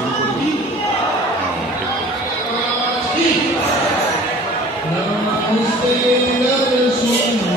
Não, Corinthians. Não, não tem coisa.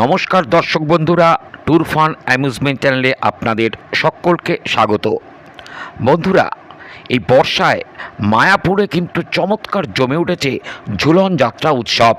নমস্কার দর্শক বন্ধুরা ট্যুর ফান অ্যামিউজমেন্ট চ্যানেলে আপনাদের সকলকে স্বাগত। বন্ধুরা, এই বর্ষায় মায়াপুরে কিন্তু চমৎকার জমে উঠেছে ঝুলন যাত্রা উৎসব।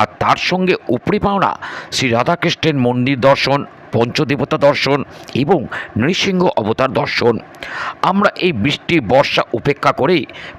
আর তার সঙ্গে উপরি পাওনা শ্রী রাধাকৃষ্ণের মন্দির দর্শন পঞ্চদেবতা দর্শন এবং নৃসিংহ অবতার দর্শন। আমরা এই বৃষ্টি, বর্ষা উপেক্ষা করে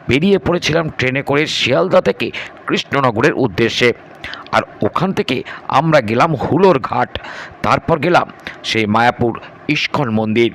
বেরিয়ে পড়েছিলাম ট্রেনে করে শিয়ালদা থেকে কৃষ্ণনগরের উদ্দেশ্যে। আর ওখান থেকে আমরা গেলাম হুলোর ঘাট, তারপর গেলাম সেই মায়াপুর ইস্কন মন্দির।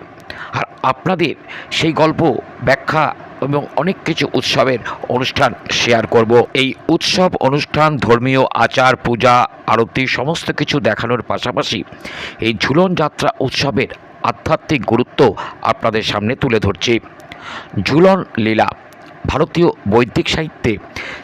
আর আপনাদের সেই গল্প ব্যাখ্যা এবং অনেক কিছু উৎসবের অনুষ্ঠান শেয়ার করব। এই উৎসব, অনুষ্ঠান, ধর্মীয় আচার, পূজা, আরতি সমস্ত কিছু দেখানোর পাশাপাশি এই ঝুলন যাত্রা উৎসবের আধ্যাত্মিক গুরুত্ব আপনাদের সামনে তুলে ধরছি। ঝুলন লীলা, ভারতীয় বৈদিক সাহিত্যে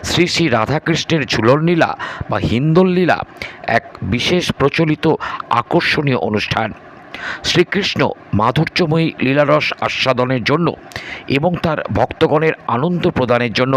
শ্রী শ্রী রাধাকৃষ্ণের ঝুলন লীলা বা হিন্দোল লীলা এক বিশেষ প্রচলিত আকর্ষণীয় অনুষ্ঠান। শ্রীকৃষ্ণ মাধুর্যময়ী লীলারস আস্বাদনের জন্য এবং তার ভক্তগণের আনন্দ প্রদানের জন্য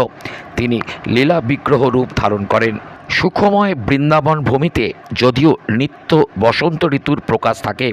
তিনি লীলা বিগ্রহ রূপ ধারণ করেন। সুখময় বৃন্দাবন ভূমিতে যদিও নিত্য বসন্ত ঋতুর প্রকাশ থাকে,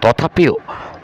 তথাপিও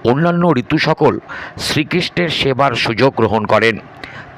অন্যান্য ঋতু সকল শ্রীকৃষ্ণের সেবার সুযোগ গ্রহণ করেন।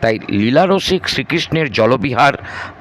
তাই লীলারসিক শ্রীকৃষ্ণের জলবিহার,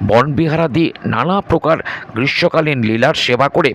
বনবিহারাদি নানা প্রকার গ্রীষ্মকালীন লীলার সেবা করে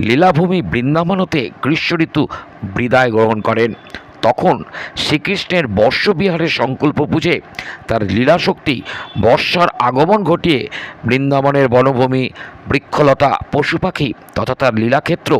লীলাভূমি বৃন্দাবনতে গ্রীষ্ম ঋতু বিদায় গ্রহণ করেন। তখন শ্রীকৃষ্ণের বর্ষবিহারের সংকল্প বুঝে তার লীলাশক্তি বর্ষার আগমন ঘটিয়ে বৃন্দাবনের বনভূমি, বৃক্ষলতা, পশু পাখি তথা তার লীলাক্ষেত্র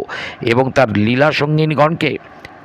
এবং তার লীলা সঙ্গিনীগণকে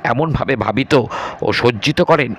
এমনভাবে ভাবিত ও সজ্জিত করেন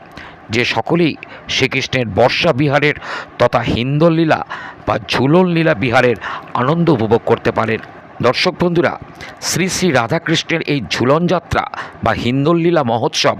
যে সকলেই শ্রীকৃষ্ণের বর্ষা বিহারের তথা হিন্দল লীলা বা ঝুলন লীলা বিহারের আনন্দ উপভোগ করতে পারেন। দর্শক বন্ধুরা, শ্রী শ্রী রাধাকৃষ্ণের এই ঝুলন যাত্রা বা হিন্দল লীলা মহোৎসব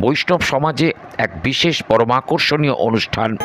বৈষ্ণব সমাজে এক বিশেষ পরমাকর্ষণীয় অনুষ্ঠান।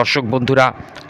দর্শক বন্ধুরা,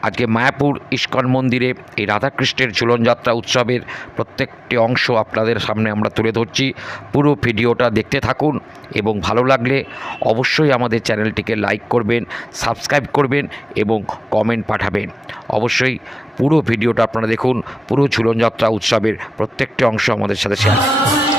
আজকে মায়াপুর ইস্কন মন্দিরে এই রাধাকৃষ্ণের ঝুলনযাত্রা উৎসবের প্রত্যেকটি অংশ আপনাদের সামনে আমরা তুলে ধরছি। পুরো ভিডিওটা দেখতে থাকুন এবং ভালো লাগলে অবশ্যই আমাদের চ্যানেলটিকে লাইক করবেন, সাবস্ক্রাইব করবেন এবং কমেন্ট পাঠাবেন। অবশ্যই পুরো ভিডিওটা আপনারা দেখুন, পুরো ঝুলনযাত্রা উৎসবের প্রত্যেকটি অংশ আমাদের সাথে শেয়ার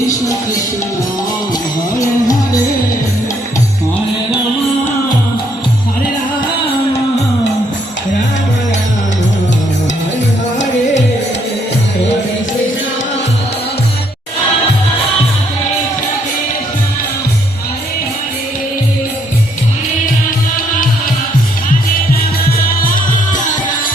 Krishna Krishna,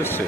এসছে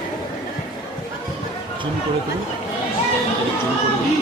জুম করে তুমি জুম করে দিই।